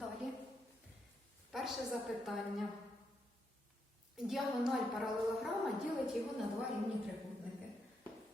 Далі. Перше запитання. Діагональ паралелограма ділить його на два рівні трикутники.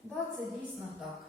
Да, це дійсно так.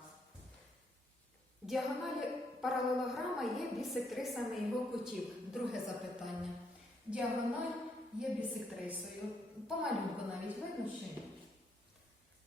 Діагоналі паралелограма є бісектрисами його кутів. Друге запитання. Діагональ є бісектрисою. По малюнку навіть видно, що ні.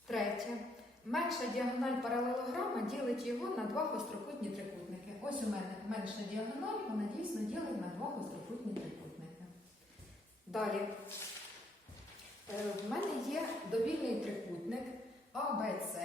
Третє. Менша діагональ паралелограма ділить його на два гострокутні трикутники. Ось у мене менша діагональ, вона дійсно ділить на два гострокутні трикутники. Далі. Е, В мене є довільний трикутник АБЦ,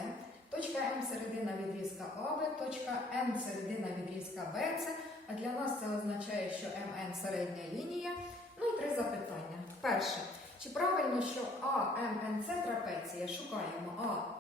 точка М середина відрізка АБ, точка М середина відрізка БЦ, а для нас це означає, що МН середня лінія. Ну і три запитання. Перше. Чи правильно, що АМНЦ трапеція? Шукаємо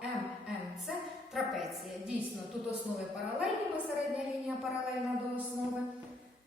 АМНЦ трапеція. Дійсно, тут основи паралельні, бо середня лінія паралельна до основи.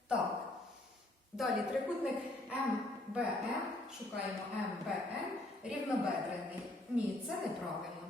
Так. Далі трикутник МБМ, шукаємо МБМ, рівнобедрений. Ні, це неправильно.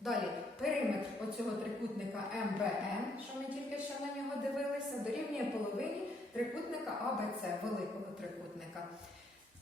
Далі периметр оцього трикутника МБМ, що ми тільки що на нього дивилися, дорівнює половині трикутника АБЦ, великого трикутника.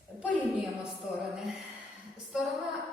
Порівнюємо сторони. Сторона,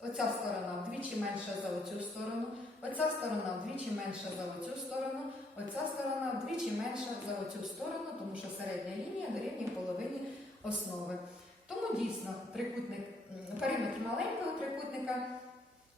оця сторона вдвічі менша за оцю сторону, оця сторона вдвічі менша за оцю сторону, оця сторона вдвічі менша за оцю сторону, тому що середня лінія дорівнює половині основи. Тому дійсно трикутник, периметр маленького трикутника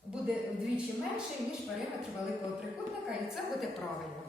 буде вдвічі менший, ніж периметр великого трикутника, і це буде правильно.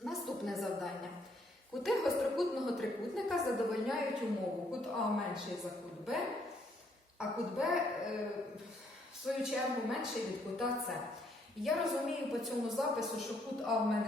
Наступне завдання. Кути гострокутного трикутника задовольняють А менший за кут Б, а кут Б, е, в свою чергу, менший від кута С. Я розумію по цьому запису, що кут А в мене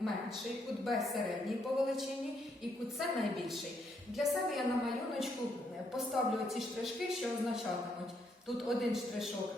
найменший, кут Б середній по величині і кут С найбільший. Для себе я на малюночку поставлю ці штришки, що означатимуть. Тут один штришок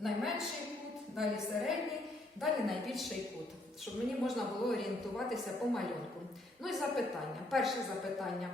найменший кут, далі середній, далі найбільший кут, щоб мені можна було орієнтуватися по малюнку. Ну і запитання. Перше запитання.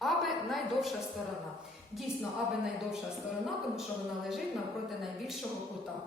АБ найдовша сторона. Дійсно, АБ найдовша сторона, тому що вона лежить навпроти найбільшого кута.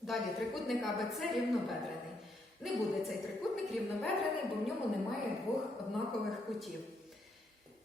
Далі трикутник АБЦ рівнобедрений. Не буде цей трикутник рівнобедрений, бо в ньому немає двох однакових кутів,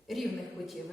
рівних кутів.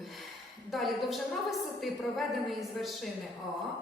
Далі довжина висоти проведеної з вершини А.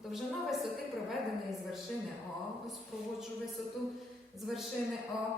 Довжина висоти проведеної з вершини А. Ось проводжу висоту з вершини А.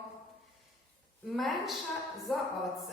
Менша за АЦ.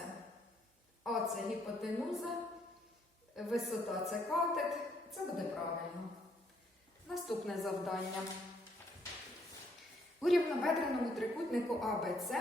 А це гіпотенуза, висота це катет. Це буде правильно. Наступне завдання. У рівнобедреному трикутнику АБЦ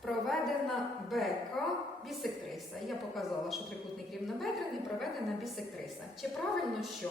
проведена БК бісектриса. Я показала, що трикутник рівнобедрений проведена бісектриса. Чи правильно, що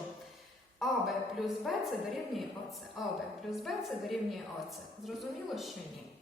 АБ плюс Б це дорівнює АЦ? АБ плюс Б це дорівнює АЦ. Зрозуміло, що ні?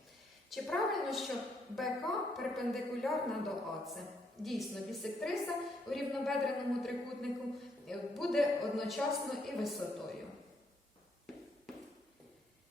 Чи правильно, що БК перпендикулярна до АЦ? Дійсно, бісектриса у рівнобедреному трикутнику е, буде одночасно і висотою.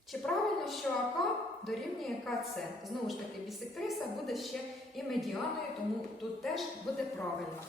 Чи правильно, що АК дорівнює КЦ? Знову ж таки, бісектриса буде ще і медіаною, тому тут теж буде правильно.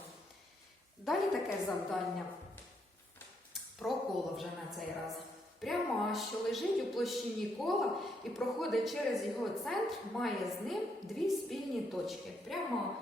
Далі таке завдання про коло вже на цей раз. Пряма, що лежить у площині кола і проходить через його центр, має з ним дві спільні точки. Пряма,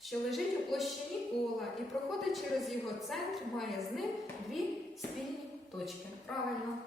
що лежить у площині кола і проходить через його центр, має з ним дві спільні точки. Правильно.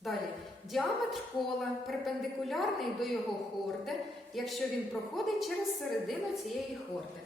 Далі. Діаметр кола перпендикулярний до його хорди, якщо він проходить через середину цієї хорди.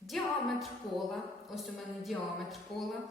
Діаметр кола, ось у мене діаметр кола,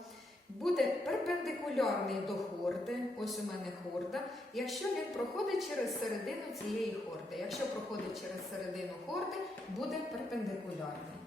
буде перпендикулярний до хорди, ось у мене хорда, якщо він проходить через середину цієї хорди. Якщо проходить через середину хорди, буде перпендикулярний.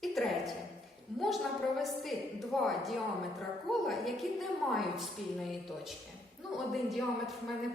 І третє. Можна провести два діаметра кола, які не мають спільної точки. Ну, один діаметр в мене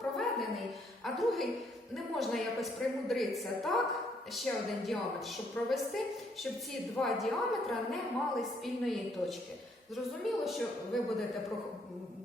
проведений, а другий не можна якось примудритися так, ще один діаметр, щоб провести, щоб ці два діаметра не мали спільної точки. Зрозуміло, що ви будете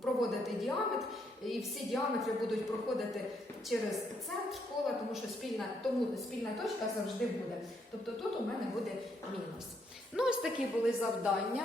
проводити діаметр, і всі діаметри будуть проходити через центр кола, тому що спільна, тому спільна точка завжди буде. Тобто тут у мене буде мінус. Ну, ось такі були завдання.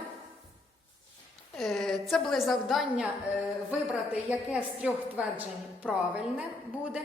Е, Це були завдання е, вибрати, яке з трьох тверджень правильне буде.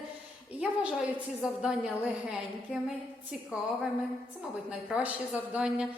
Я вважаю ці завдання легенькими, цікавими. Це, мабуть, найкращі завдання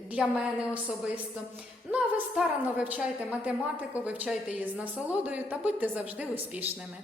для мене особисто. Ну а ви старанно вивчайте математику, вивчайте її з насолодою та будьте завжди успішними.